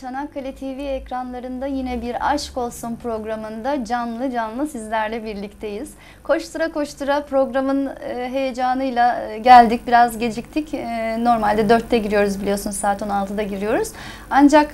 Çanakkale TV ekranlarında yine bir Aşk Olsun programında canlı canlı sizlerle birlikteyiz. Koştura koştura programın e, heyecanıyla e, geldik. Biraz geciktik. E, normalde dörtte giriyoruz biliyorsunuz saat 16'da giriyoruz. Ancak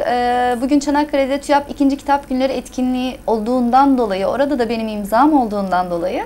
bugün Çanakkale'de TÜYAP ikinci kitap günleri etkinliği olduğundan dolayı, orada da benim imzam olduğundan dolayı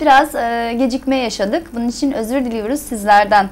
biraz gecikme yaşadık. Bunun için özür diliyoruz sizlerden.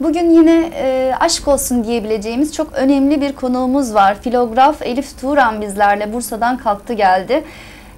Bugün yine e, aşk olsun diyebileceğimiz çok önemli bir konuğumuz var. Filograf Elif Turan bizlerle Bursa'dan kalktı geldi.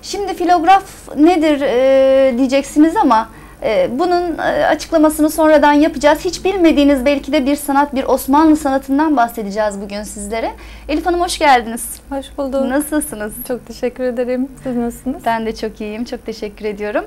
Şimdi filograf nedir e, diyeceksiniz ama e, bunun e, açıklamasını sonradan yapacağız. Hiç bilmediğiniz belki de bir sanat, bir Osmanlı sanatından bahsedeceğiz bugün sizlere. Elif Hanım hoş geldiniz. Hoş bulduk. Nasılsınız? Çok teşekkür ederim. Siz nasılsınız? Ben de çok iyiyim. Çok teşekkür ediyorum.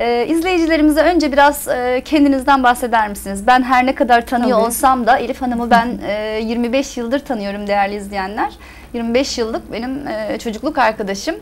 Ee, izleyicilerimize önce biraz e, kendinizden bahseder misiniz? Ben her ne kadar tanıyor Tabii. olsam da Elif Hanım'ı ben e, 25 yıldır tanıyorum değerli izleyenler. 25 yıllık benim e, çocukluk arkadaşım.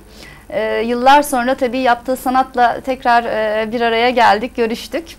E, yıllar sonra tabii yaptığı sanatla tekrar e, bir araya geldik, görüştük.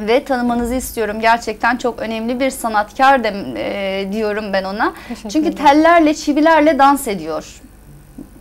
Ve tanımanızı istiyorum. Gerçekten çok önemli bir sanatkar de, e, diyorum ben ona. Çünkü tellerle, çivilerle dans ediyor.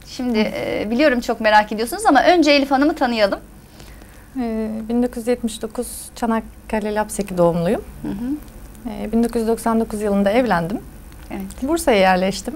Şimdi e, biliyorum çok merak ediyorsunuz ama önce Elif Hanım'ı tanıyalım. 1979 ee, Çanakkale Lapseki doğumluyum. Hı hı. 1999 ee, yılında evlendim. Evet. Bursa'ya yerleştim.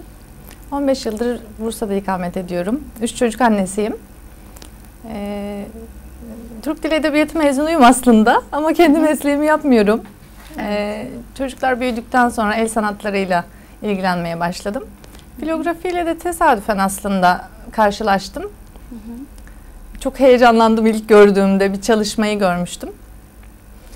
15 yıldır Bursa'da ikamet ediyorum. Üç çocuk annesiyim. Ee, Türk Dili Edebiyatı mezunuyum aslında ama kendi mesleğimi yapmıyorum. Ee, çocuklar büyüdükten sonra el sanatlarıyla ilgilenmeye başladım. Filografiyle de tesadüfen aslında karşılaştım. Hı hı. Çok heyecanlandım ilk gördüğümde bir çalışmayı görmüştüm.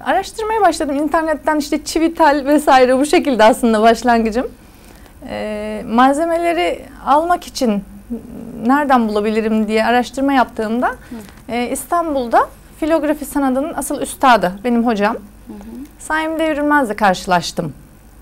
Araştırmaya başladım. İnternetten işte çivi tel vesaire bu şekilde aslında başlangıcım. Ee, malzemeleri almak için nereden bulabilirim diye araştırma yaptığımda e, İstanbul'da filografi sanatının asıl üstadı benim hocam. Hı hı. Saim Devrilmez'le karşılaştım.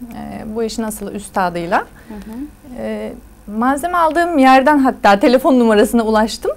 E, bu işin asıl üstadıyla. Hı hı. E, malzeme aldığım yerden hatta telefon numarasına ulaştım.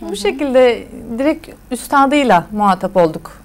Bu şekilde direkt üstadıyla muhatap olduk.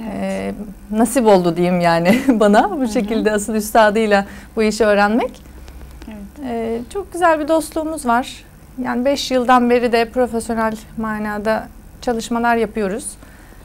Evet. Ee, nasip oldu diyeyim yani bana bu Hı-hı. şekilde asıl üstadıyla bu işi öğrenmek. Evet. Ee, çok güzel bir dostluğumuz var. Yani beş yıldan beri de profesyonel manada çalışmalar yapıyoruz.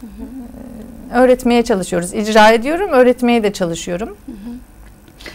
Hı hı. Öğretmeye çalışıyoruz. İcra ediyorum, öğretmeye de çalışıyorum. Hı hı.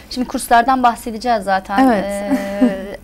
Şimdi kurslardan bahsedeceğiz zaten. Evet.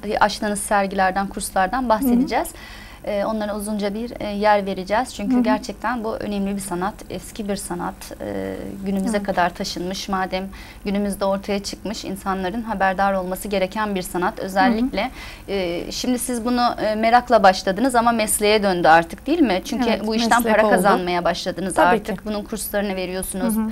Ee, açtığınız sergilerden, kurslardan bahsedeceğiz. Hı hı. E, onlara uzunca bir e, yer vereceğiz. Çünkü hı hı. gerçekten bu önemli bir sanat, eski bir sanat. E, günümüze evet. kadar taşınmış. Madem günümüzde ortaya çıkmış insanların haberdar olması gereken bir sanat. Özellikle hı hı. E, şimdi siz bunu e, merakla başladınız ama mesleğe döndü artık değil mi? Çünkü evet, bu işten para oldu. kazanmaya başladınız Tabii artık. Ki. Bunun kurslarını veriyorsunuz. Hı hı.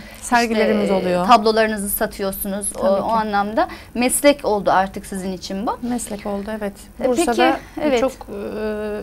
Sergilerimiz işte, oluyor. Tablolarınızı satıyorsunuz. o, o anlamda meslek oldu artık sizin için bu. Meslek oldu evet. E, Bursa'da Peki, evet. çok e,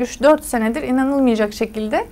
3-4 senedir inanılmayacak şekilde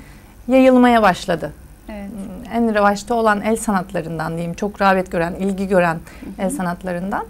yayılmaya başladı. Evet. En revaçta olan el sanatlarından diyeyim. Çok rağbet gören, ilgi gören el sanatlarından.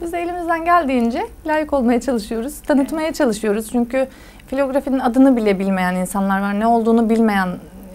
Biz de elimizden geldiğince layık olmaya çalışıyoruz. Tanıtmaya evet. çalışıyoruz. Çünkü filografinin adını bile bilmeyen insanlar var. Ne olduğunu bilmeyen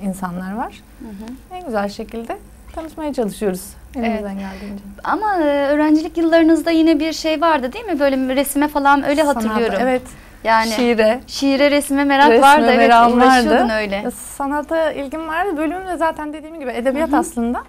insanlar var. Hı hı. En güzel şekilde tanıtmaya çalışıyoruz elimizden evet. geldiğince. Ama e, öğrencilik yıllarınızda yine bir şey vardı değil mi? Böyle resime falan öyle Sanat, hatırlıyorum. Evet. Yani şiire. Şiire, resme merak resme vardı. Evet, uğraşıyordun öyle. Sanata ilgim vardı. Bölümüm de zaten dediğim gibi edebiyat Hı-hı. aslında.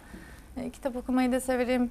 E, kitap okumayı da severim.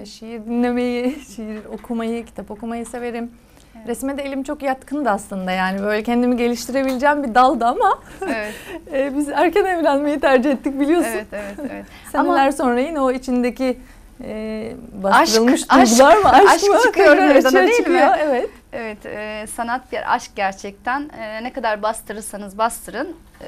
E, şiir dinlemeyi, şiir okumayı, kitap okumayı severim. Evet. Resme de elim çok yatkındı aslında yani böyle kendimi geliştirebileceğim bir daldı ama evet. e, biz erken evlenmeyi tercih ettik biliyorsun. Evet, evet, evet. Seneler ama... sonra yine o içindeki e, bastırılmış aşk, duygular aşk, mı? Aşk, aşk mı? çıkıyor meydana değil çıkıyor, mi? Evet. Evet, e, sanat bir aşk gerçekten. E, ne kadar bastırırsanız bastırın e,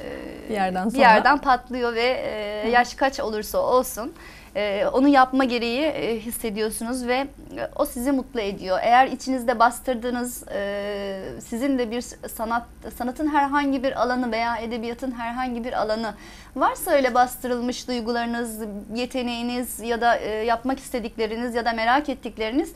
bir yerden sonra bir yerden patlıyor ve e, yaş kaç olursa olsun e, onu yapma gereği e, hissediyorsunuz ve e, o sizi mutlu ediyor. Eğer içinizde bastırdığınız e, sizin de bir sanat sanatın herhangi bir alanı veya edebiyatın herhangi bir alanı varsa öyle bastırılmış duygularınız, yeteneğiniz ya da e, yapmak istedikleriniz ya da merak ettikleriniz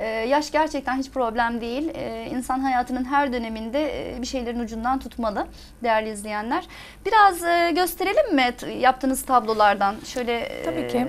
ee, yaş gerçekten hiç problem değil. Ee, insan hayatının her döneminde e, bir şeylerin ucundan tutmalı değerli izleyenler. Biraz e, gösterelim mi yaptığınız tablolardan? Şöyle Tabii ki.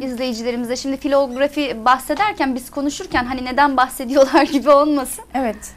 izleyicilerimize. Şimdi filografi bahsederken biz konuşurken hani neden bahsediyorlar gibi olmasın. Evet.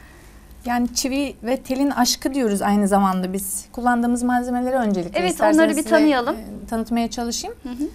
Yani çivi ve telin aşkı diyoruz aynı zamanda biz. Kullandığımız malzemeleri öncelikle Evet onları bir tanıyalım. E, tanıtmaya çalışayım. Hı hı.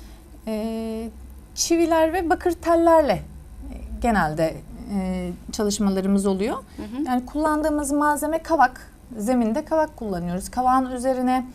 E, çiviler ve bakır tellerle e, genelde e, çalışmalarımız oluyor. Hı hı. Yani kullandığımız malzeme kavak. Zeminde kavak kullanıyoruz. Kavağın üzerine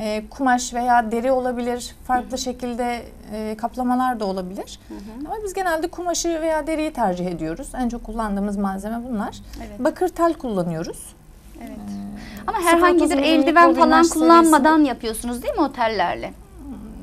e, kumaş veya deri olabilir. Farklı hı hı. şekilde e, kaplamalar da olabilir. Hı hı. Ama biz genelde kumaşı veya deriyi tercih ediyoruz. En çok kullandığımız malzeme bunlar. Evet. Bakır tel kullanıyoruz. Evet. Ee, Ama herhangi bir eldiven falan kullanmadan serisi. yapıyorsunuz değil mi otellerle?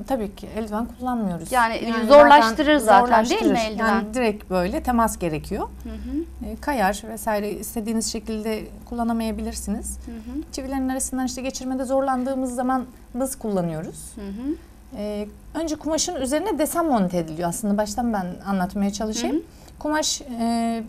Tabii ki eldiven kullanmıyoruz. Yani, yani zorlaştırır zaten, zorlaştırır. değil mi eldiven? Yani direkt böyle temas gerekiyor. Hı hı. E, kayar vesaire istediğiniz şekilde kullanamayabilirsiniz. Hı hı. Çivilerin arasından işte geçirmede zorlandığımız zaman bız kullanıyoruz. Hı hı. E, önce kumaşın üzerine desen monte ediliyor aslında. Baştan ben anlatmaya çalışayım. Hı hı. Kumaş e,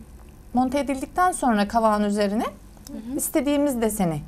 monte edildikten sonra kavağın üzerine hı hı. istediğimiz deseni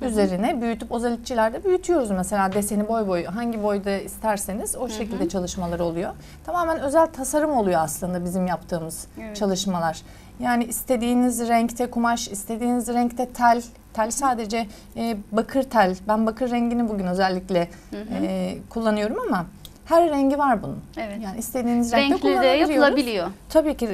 üzerine büyütüp ozalitçilerde büyütüyoruz mesela deseni boy boy hangi boyda isterseniz o şekilde Hı-hı. çalışmalar oluyor. Tamamen özel tasarım oluyor aslında bizim yaptığımız evet. çalışmalar. Yani istediğiniz renkte kumaş, istediğiniz renkte tel, tel sadece e, bakır tel. Ben bakır rengini bugün özellikle e, kullanıyorum ama her rengi var bunun. Evet. Yani istediğiniz renkte Renkli de yapılabiliyor. Tabii ki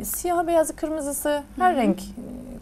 e, siyah, beyazı, kırmızısı her Hı-hı. renk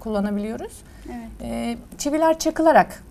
kullanabiliyoruz. Evet. E, çiviler çakılarak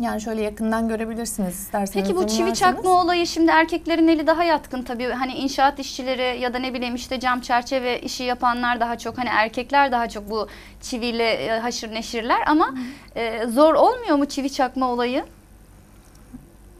yani şöyle yakından görebilirsiniz isterseniz. Peki bu çivi çakma olayı şimdi erkeklerin eli daha yatkın tabii. Hani inşaat işçileri ya da ne bileyim işte cam çerçeve işi yapanlar daha çok hani erkekler daha çok bu çiviyle e, haşır neşirler ama e, zor olmuyor mu çivi çakma olayı?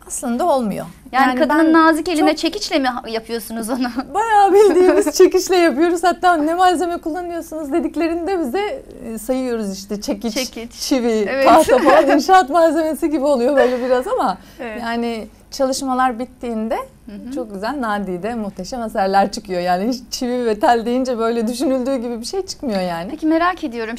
Aslında olmuyor. Yani, yani kadının nazik eline çok... çekiçle mi yapıyorsunuz onu? Bayağı bildiğimiz çekiçle yapıyoruz. Hatta ne malzeme kullanıyorsunuz dediklerinde bize e, sayıyoruz işte çekiç, çekiç. çivi, evet. tahta falan inşaat malzemesi gibi oluyor böyle biraz ama evet. yani çalışmalar bittiğinde hı hı. çok güzel nadide muhteşem eserler çıkıyor. Yani hiç çivi ve tel deyince böyle düşünüldüğü gibi bir şey çıkmıyor yani. Peki merak ediyorum.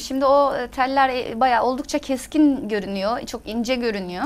Şimdi o e, teller e, bayağı oldukça keskin görünüyor. Çok ince görünüyor.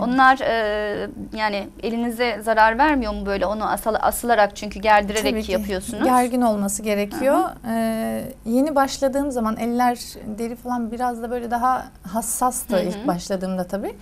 Onlar e, yani elinize zarar vermiyor mu böyle onu asıl, asılarak çünkü gerdirerek Tabii ki. yapıyorsunuz? Gergin olması gerekiyor. Ee, yeni başladığım zaman eller deri falan biraz da böyle daha hassastı Hı-hı. ilk başladığımda tabii.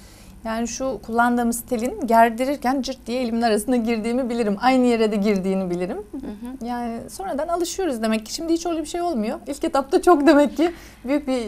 Yani şu kullandığımız telin gerdirirken cırt diye elimin arasına girdiğimi bilirim. Aynı yere de girdiğini bilirim. Hı hı. Yani sonradan alışıyoruz demek ki. Şimdi hiç öyle bir şey olmuyor. İlk etapta çok demek ki büyük bir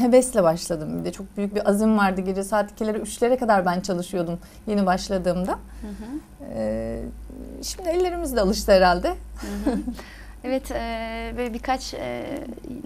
hevesle başladım. Bir de çok büyük bir azim vardı. Gece saat 2'lere 3'lere kadar ben çalışıyordum yeni başladığımda. Hı hı. Ee, şimdi ellerimiz de alıştı herhalde. Hı hı. Evet, e, böyle birkaç e,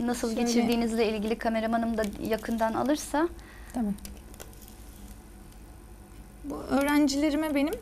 nasıl Şöyle. geçirdiğinizle ilgili kameramanım da yakından alırsa. Tamam. Bu öğrencilerime benim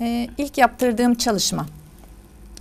e, ilk yaptırdığım çalışma.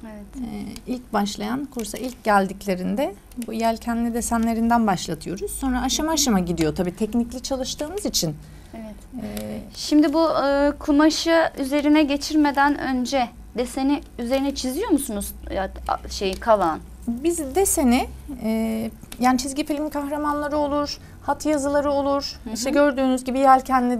Evet. E, ilk başlayan kursa ilk geldiklerinde bu yelkenli desenlerinden başlatıyoruz. Sonra aşama aşama gidiyor tabii teknikli çalıştığımız için. Evet. E, Şimdi bu e, kumaşı üzerine geçirmeden önce deseni üzerine çiziyor musunuz ya, şey kavan? Biz deseni e, yani çizgi film kahramanları olur, hat yazıları olur. Hı hı. İşte gördüğünüz gibi yelkenli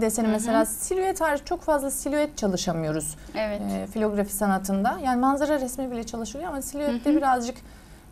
deseni hı hı. mesela silüet hariç çok fazla silüet çalışamıyoruz. Evet. E, filografi sanatında. Yani manzara resmi bile çalışılıyor ama silüette hı hı. birazcık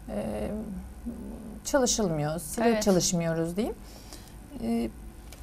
e, çalışılmıyor. Silüet evet. çalışmıyoruz diyeyim. E,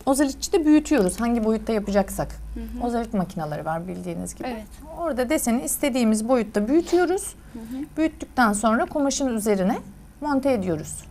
Ozalitçi büyütüyoruz hangi boyutta yapacaksak. Hı hı. Ozalit makineleri var bildiğiniz gibi. Evet. Orada deseni istediğimiz boyutta büyütüyoruz. Hı hı. Büyüttükten sonra kumaşın üzerine monte ediyoruz.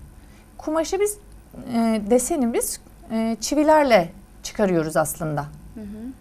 Kumaşı biz e, deseni biz e, çivilerle çıkarıyoruz aslında. Hı hı.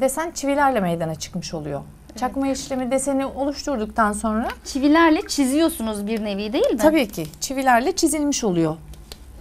Desen çivilerle meydana çıkmış oluyor. Çakma işlemi deseni oluşturduktan sonra çivilerle çiziyorsunuz bir nevi değil mi? Tabii ki. Çivilerle çizilmiş oluyor.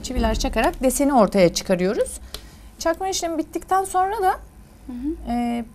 Çiviler çakarak deseni ortaya çıkarıyoruz. Çakma işlemi bittikten sonra da hı hı. E,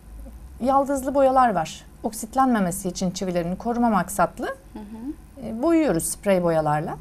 yaldızlı boyalar var. Oksitlenmemesi için çivilerini koruma maksatlı hı hı. E, boyuyoruz sprey boyalarla.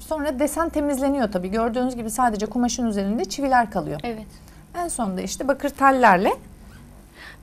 Sonra desen temizleniyor tabii. Gördüğünüz gibi sadece kumaşın üzerinde çiviler kalıyor. Evet. En sonunda işte bakır tellerle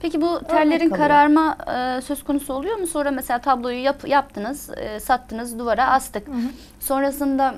Peki bu tellerin kararma e, söz konusu oluyor mu? Sonra mesela tabloyu yap, yaptınız, e, sattınız, duvara astık. Hı hı. Sonrasında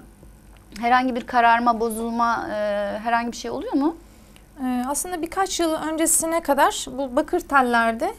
herhangi bir kararma, bozulma, e, herhangi bir şey oluyor mu? E, aslında birkaç yıl öncesine kadar bu bakır tellerde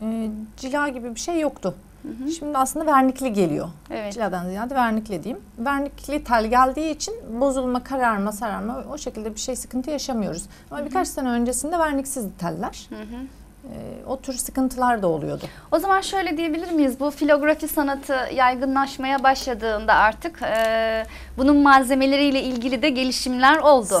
e, cila gibi bir şey yoktu. Hı hı. Şimdi aslında vernikli geliyor. Evet. Ciladan ziyade vernikli diyeyim. Vernikli tel geldiği için bozulma, kararma, sararma o şekilde bir şey sıkıntı yaşamıyoruz. Ama hı hı. birkaç sene öncesinde verniksiz teller. Hı hı. E, o tür sıkıntılar da oluyordu. O zaman şöyle diyebilir miyiz? Bu filografi sanatı yaygınlaşmaya başladığında artık e, bunun malzemeleriyle ilgili de gelişimler oldu.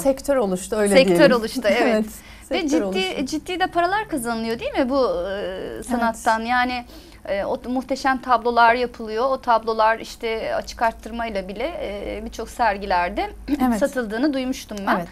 Sektör oluştu öyle Sektör diyelim. oluştu evet. evet Ve ciddi oluştu. ciddi de paralar kazanılıyor değil mi bu e, sanattan? Evet. Yani e, o muhteşem tablolar yapılıyor. O tablolar işte açık arttırmayla bile e, birçok sergilerde evet. satıldığını duymuştum ben. Evet.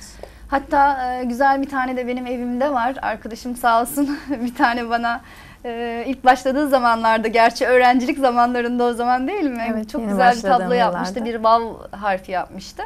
Hatta e, güzel bir tane de benim evimde var. Arkadaşım sağ olsun bir tane bana e, ilk başladığı zamanlarda gerçi öğrencilik zamanlarında o zaman değil mi? Evet, Çok güzel bir tablo yapmıştı. Bir vav harfi yapmıştı.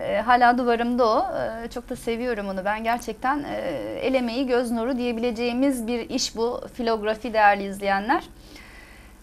E, hala duvarımda o. E, çok da seviyorum onu. Ben gerçekten e, el emeği göz nuru diyebileceğimiz bir iş bu filografi değerli izleyenler.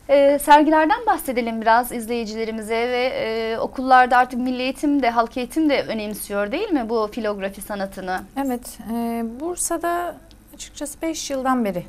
E, sergilerden bahsedelim biraz izleyicilerimize ve e, okullarda artık milli eğitim de halk eğitim de önemsiyor değil mi bu filografi sanatını? Evet, e, Bursa'da açıkçası 5 yıldan beri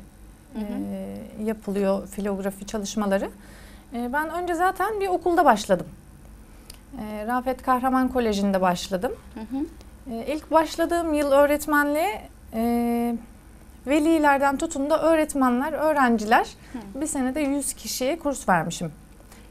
hı hı. E, yapılıyor filografi çalışmaları. E, ben önce zaten bir okulda başladım. E, Rafet Kahraman Koleji'nde başladım. Hı hı. İlk başladığım yıl öğretmenliğe e, velilerden tutun da öğretmenler, öğrenciler Hı. bir senede 100 kişiye kurs vermişim.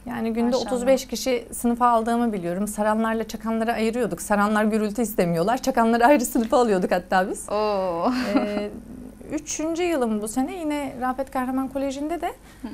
Yani günde Maşallah. 35 kişi sınıfa aldığımı biliyorum. Saranlarla çakanları ayırıyorduk. Saranlar gürültü istemiyorlar. Çakanları ayrı sınıfa alıyorduk hatta biz. Oo. Ee, üçüncü yılım bu sene yine Rafet Kahraman Koleji'nde de Hı.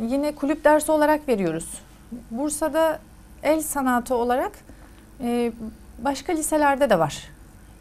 yine kulüp dersi olarak veriyoruz. Bursa'da el sanatı olarak e, başka liselerde de var.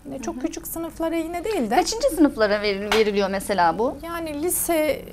Yine çok hı hı. küçük sınıflara yine değil de. Kaçıncı sınıflara veriliyor mesela bu? Yani lise e,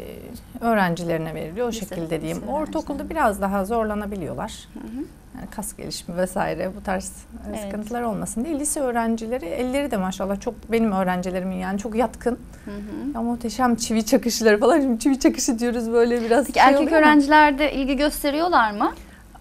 öğrencilerine veriliyor o lise, şekilde diyeyim. Ortaokulda biraz daha zorlanabiliyorlar. Hı hı. Yani kas gelişimi vesaire bu tarz e, evet. sıkıntılar olmasın diye. Lise öğrencileri elleri de maşallah çok benim öğrencilerimin yani çok yatkın. Hı hı. Ya muhteşem çivi çakışları falan. Şimdi çivi çakışı diyoruz böyle biraz. Peki şey erkek öğrenciler de ilgi gösteriyorlar mı?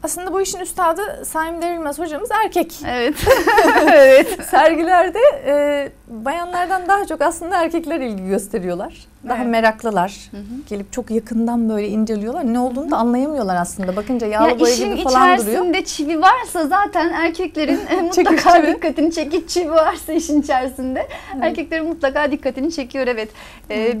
Aslında bu işin üstadı Saim Devrilmez hocamız erkek. Evet. evet. Sergilerde e, bayanlardan daha çok aslında erkekler ilgi gösteriyorlar. Daha evet. meraklılar. Hı hı. Gelip çok yakından böyle inceliyorlar. Ne olduğunu da anlayamıyorlar aslında. Bakınca yağlı ya boya gibi falan duruyor. İşin içerisinde çivi varsa zaten erkeklerin e, mutlaka çivi. dikkatini çekici çivi varsa işin içerisinde. Evet. Erkeklerin mutlaka dikkatini çekiyor evet. Ee,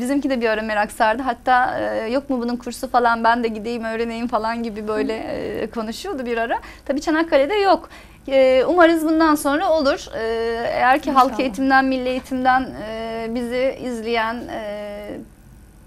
bizimki de bir ara merak sardı. Hatta e, yok mu bunun kursu falan ben de gideyim öğreneyim falan gibi böyle e, konuşuyordu bir ara. Tabii Çanakkale'de yok. Ee, umarız bundan sonra olur. Ee, eğer ki İnşallah. halk eğitimden, milli eğitimden e, bizi izleyen e,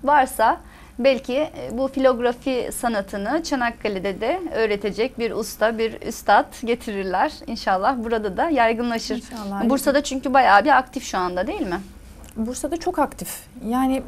varsa belki e, bu filografi sanatını Çanakkale'de de öğretecek bir usta, bir üstad getirirler. İnşallah burada da yaygınlaşır. İnşallah. Bursa'da çünkü bayağı bir aktif şu anda değil mi? Bursa'da çok aktif. Yani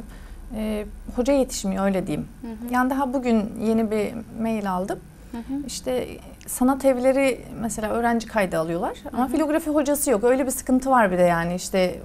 e, hoca yetişmiyor öyle diyeyim. Hı hı. Yani daha bugün yeni bir mail aldım. Hı hı. İşte sanat evleri mesela öğrenci kaydı alıyorlar ama hı hı. filografi hocası yok. Öyle bir sıkıntı var bir de yani işte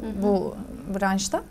hı hı. bu branşta.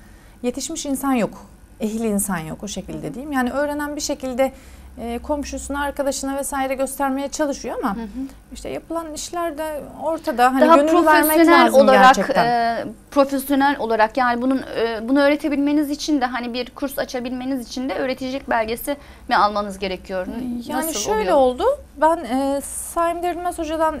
Yetişmiş insan yok. Ehil insan yok o şekilde diyeyim. Yani öğrenen bir şekilde e, komşusuna, arkadaşına vesaire göstermeye çalışıyor ama hı hı. işte yapılan işler de ortada. Hani Daha gönül vermek lazım olarak, gerçekten. E, profesyonel olarak yani bunun e, bunu öğretebilmeniz için de hani bir kurs açabilmeniz için de öğreticilik belgesi mi almanız gerekiyor? Yani Nasıl şöyle oluyor? oldu. Ben e, Saim Devrilmez Hoca'dan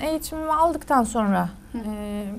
eğitimimi aldıktan sonra e,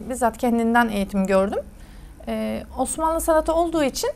bizzat kendinden eğitim gördüm. E, Osmanlı sanatı olduğu için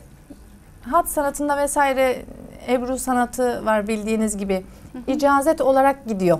hat sanatında vesaire Ebru sanatı var bildiğiniz gibi. İcazet olarak gidiyor.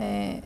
Ee,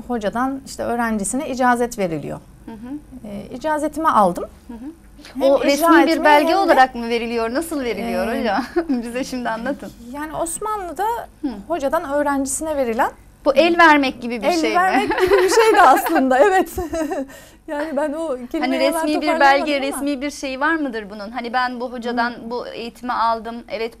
hocadan işte öğrencisine icazet veriliyor. Hı hı. Ee, icazetimi aldım. Hı hı. o resmi bir belge olarak mı veriliyor? Nasıl veriliyor ee, hocam? Bize şimdi anlatın. Yani Osmanlı'da hı. hocadan öğrencisine verilen bu el vermek gibi bir el şey mi? El vermek gibi bir şey de aslında evet. yani ben o kelimeyi Hani resmi bir belge, ama. resmi bir şey var mıdır bunun? Hani ben bu hocadan Hı. bu eğitimi aldım. Evet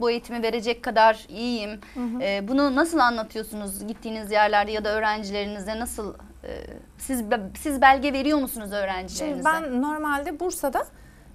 bu eğitimi verecek kadar iyiyim. Ee, bunu nasıl anlatıyorsunuz gittiğiniz yerlerde ya da öğrencilerinize nasıl e, siz siz belge veriyor musunuz öğrencilerinize? Şimdi ben normalde Bursa'da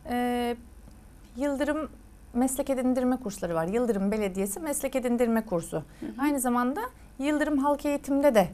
e, Yıldırım meslek edindirme kursları var. Yıldırım Belediyesi meslek edindirme kursu. Hı hı. Aynı zamanda Yıldırım Halk Eğitim'de de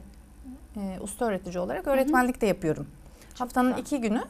e, usta öğretici olarak öğretmenlik de yapıyorum. Çok Haftanın güzel. iki günü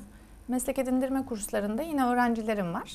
meslek edindirme kurslarında yine öğrencilerim var.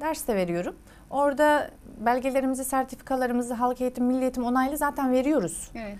Ders de veriyorum. Orada belgelerimizi, sertifikalarımızı halk eğitim, milli eğitim onaylı zaten veriyoruz. Evet.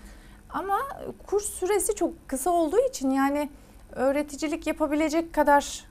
Ama kurs süresi çok kısa olduğu için yani öğreticilik yapabilecek kadar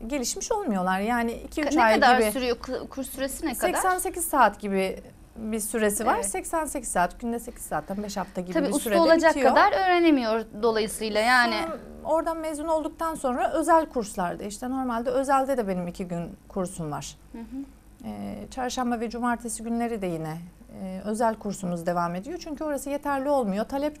gelişmiş olmuyorlar. Yani 2-3 ay Ne kadar gibi. sürüyor kurs süresi ne kadar? 88 saat gibi bir süresi var. Evet. 88 saat, günde 8 saatten 5 hafta gibi Tabii bir usta sürede olacak bitiyor. kadar öğrenemiyor dolayısıyla yani. Sonra oradan mezun olduktan sonra özel kurslarda işte normalde özelde de benim iki gün kursum var. Hı hı. Ee, çarşamba ve cumartesi günleri de yine e, özel kursumuz devam ediyor. Çünkü orası yeterli olmuyor. Talep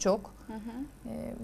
çok. Hı hı. Ee,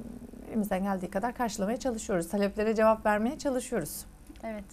elimizden geldiği kadar karşılamaya çalışıyoruz. Taleplere cevap vermeye çalışıyoruz. Evet.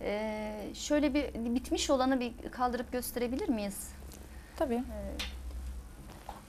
Ee, şöyle bir bitmiş olanı bir kaldırıp gösterebilir miyiz? Tabii. Ee,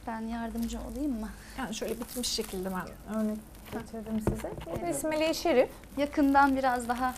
ben yardımcı olayım mı? Yani şöyle bitmiş şekilde ben örnek getirdim size. Bu Evet. resim Meleği Şerif. Yakından biraz daha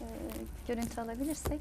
e, görüntü alabilirsek.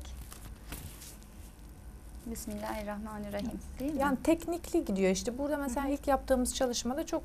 Bismillahirrahmanirrahim değil mi? Yani teknikli gidiyor işte. Burada mesela ilk yaptığımız çalışmada çok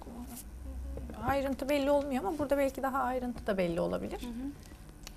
ayrıntı belli olmuyor ama burada belki daha ayrıntı da belli olabilir. Hı hı.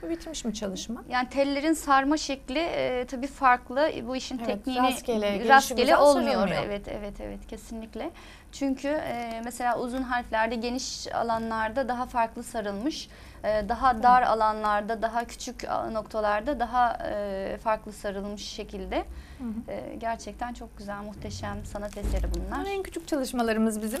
Bu bitmiş mi çalışma? Yani tellerin sarma şekli e, tabii farklı. Bu işin Evet, tekniğini rastgele, rastgele olmuyor. sarılmıyor. Evet, evet, evet kesinlikle. Çünkü e, mesela uzun harflerde geniş alanlarda daha farklı sarılmış. E, daha dar alanlarda, daha küçük noktalarda daha e, farklı sarılmış şekilde. Hı hı. E, gerçekten çok güzel, muhteşem sanat eseri bunlar. Bunlar en küçük çalışmalarımız bizim.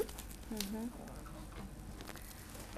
Hı hı.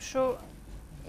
Şu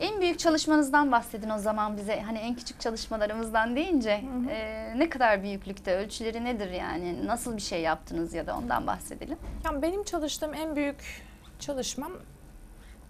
En büyük çalışmanızdan bahsedin o zaman bize. Hani en küçük çalışmalarımızdan deyince Hı hı. e, ne kadar büyüklükte, ölçüleri nedir yani? Nasıl bir şey yaptınız ya da ondan bahsedelim. yani benim çalıştığım en büyük çalışmam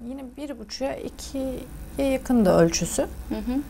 yine bir buçuğa ikiye yakın da ölçüsü. Hı hı.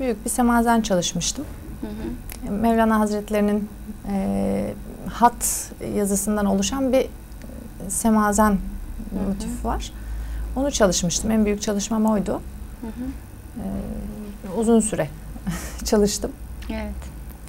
Büyük bir semazen çalışmıştım. Hı hı. Mevlana Hazretlerinin e, hat yazısından oluşan bir semazen hı. motifi var. Onu çalışmıştım. En büyük çalışmam oydu. Hı hı. E, uzun süre çalıştım. Evet.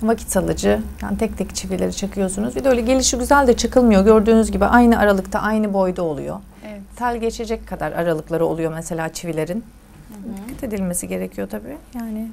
Vakit alıcı. Yani tek tek çivileri çakıyorsunuz. Bir de öyle gelişi güzel de çakılmıyor. Gördüğünüz gibi aynı aralıkta, aynı boyda oluyor. Evet. Tel geçecek kadar aralıkları oluyor mesela çivilerin. Hı hı. Dikkat edilmesi gerekiyor tabii. Yani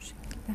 bu şekilde.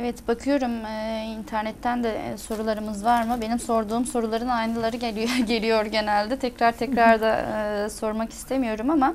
Evet bakıyorum e, internetten de e, sorularımız var mı? Benim sorduğum soruların aynıları geliyor geliyor genelde. Tekrar tekrar da e, sormak istemiyorum ama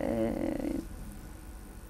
e,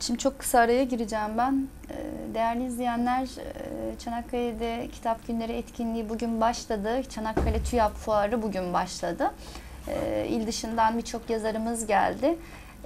şimdi çok kısa araya gireceğim ben. E, değerli izleyenler e, Çanakkale'de Kitap Günleri etkinliği bugün başladı. Çanakkale TÜYAP Fuarı bugün başladı. E, il dışından birçok yazarımız geldi.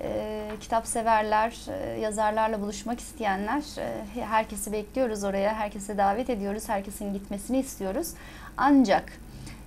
E, kitap severler, e, yazarlarla buluşmak isteyenler, e, herkesi bekliyoruz oraya, herkese davet ediyoruz, herkesin gitmesini istiyoruz. Ancak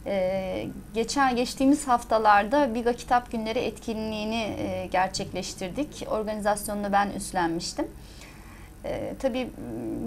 e, geçen geçtiğimiz haftalarda Biga Kitap Günleri etkinliğini e, gerçekleştirdik. Organizasyonunu ben üstlenmiştim. E, tabii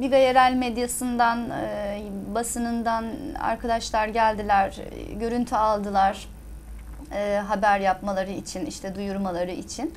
Biga yerel medyasından, e, basınından arkadaşlar geldiler, görüntü aldılar e, haber yapmaları için, işte duyurmaları için.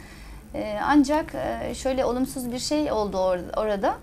E, ancak e, şöyle olumsuz bir şey oldu or- orada.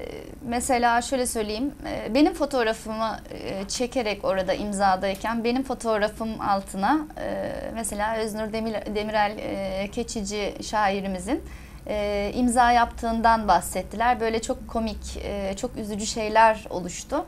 E, mesela şöyle söyleyeyim, e, benim fotoğrafımı e, çekerek orada imzadayken benim fotoğrafım altına e, mesela Öznur Demir, Demirel e, Keçici şairimizin e, imza yaptığından bahsettiler. Böyle çok komik, e, çok üzücü şeyler oluştu.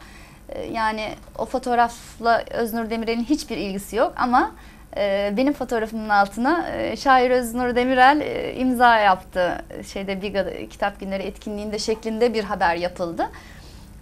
E, yani o fotoğrafla Öznur Demirel'in hiçbir ilgisi yok ama benim fotoğrafımın altına e, şair Öznur Demirel e, imza yaptı. Şeyde Biga Kitap Günleri etkinliğinde şeklinde bir haber yapıldı.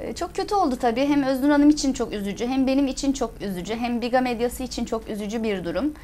E, Çok kötü oldu tabii. Hem Öznur Hanım için çok üzücü, hem benim için çok üzücü, hem Biga medyası için çok üzücü bir durum.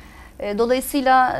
Dolayısıyla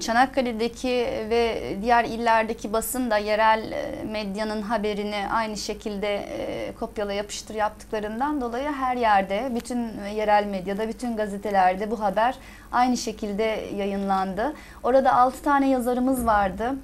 Çanakkale'deki ve diğer illerdeki basın da yerel e, medyanın haberini aynı şekilde e, kopyala yapıştır yaptıklarından dolayı her yerde, bütün yerel medyada, bütün gazetelerde bu haber aynı şekilde yayınlandı. Orada 6 tane yazarımız vardı.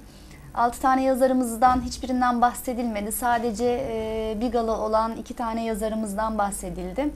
6 tane yazarımızdan hiçbirinden bahsedilmedi. Sadece e, Bigalı olan iki tane yazarımızdan bahsedildi.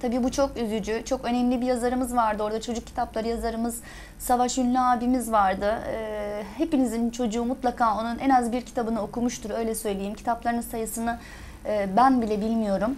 Tabii bu çok üzücü. Çok önemli bir yazarımız vardı. Orada çocuk kitapları yazarımız Savaş Ünlü abimiz vardı. Ee, hepinizin çocuğu mutlaka onun en az bir kitabını okumuştur öyle söyleyeyim. Kitaplarının sayısını e, ben bile bilmiyorum.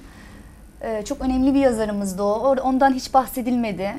Ee, çok önemli bir yazarımızdı o. Ondan hiç bahsedilmedi. Ee,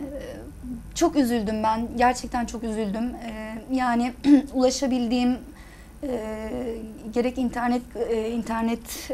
çok üzüldüm ben. Gerçekten çok üzüldüm. Yani ulaşabildiğim e, gerek internet e, internet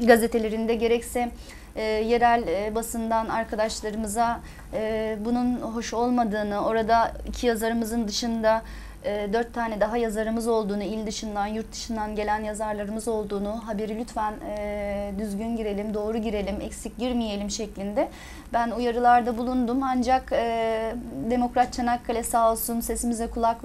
gazetelerinde gerekse e, yerel e, basından arkadaşlarımıza e, bunun hoş olmadığını, orada iki yazarımızın dışında e, dört tane daha yazarımız olduğunu, il dışından, yurt dışından gelen yazarlarımız olduğunu, haberi lütfen e, düzgün girelim, doğru girelim, eksik girmeyelim şeklinde ben uyarılarda bulundum. Ancak e, Demokrat Çanakkale sağ olsun sesimize kulak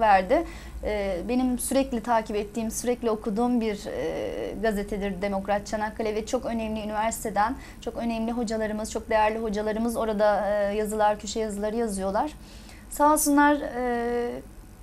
verdi. Benim sürekli takip ettiğim, sürekli okuduğum bir gazetedir Demokrat Çanakkale ve çok önemli üniversiteden, çok önemli hocalarımız, çok değerli hocalarımız orada yazılar, köşe yazıları yazıyorlar. Sağ olsunlar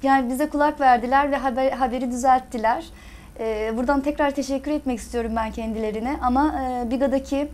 yani bize kulak verdiler ve haber, haberi düzelttiler. Ee, buradan tekrar teşekkür etmek istiyorum ben kendilerine. Ama e, Biga'daki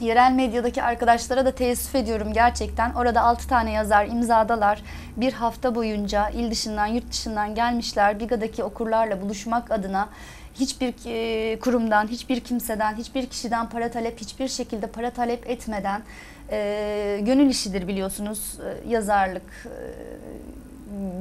yerel medyadaki arkadaşlara da teessüf ediyorum gerçekten. Orada 6 tane yazar imzadalar. Bir hafta boyunca il dışından, yurt dışından gelmişler. Biga'daki okurlarla buluşmak adına hiçbir e, kurumdan, hiçbir kimseden, hiçbir kişiden para talep, hiçbir şekilde para talep etmeden e, gönül işidir biliyorsunuz e, yazarlık. E,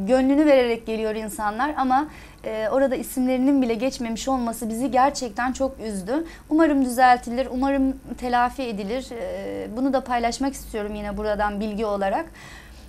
gönlünü vererek geliyor insanlar ama e, orada isimlerinin bile geçmemiş olması bizi gerçekten çok üzdü. Umarım düzeltilir, umarım telafi edilir. E, bunu da paylaşmak istiyorum yine buradan bilgi olarak.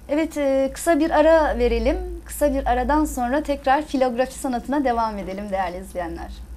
Evet e, kısa bir ara verelim. Kısa bir aradan sonra tekrar filografi sanatına devam edelim değerli izleyenler.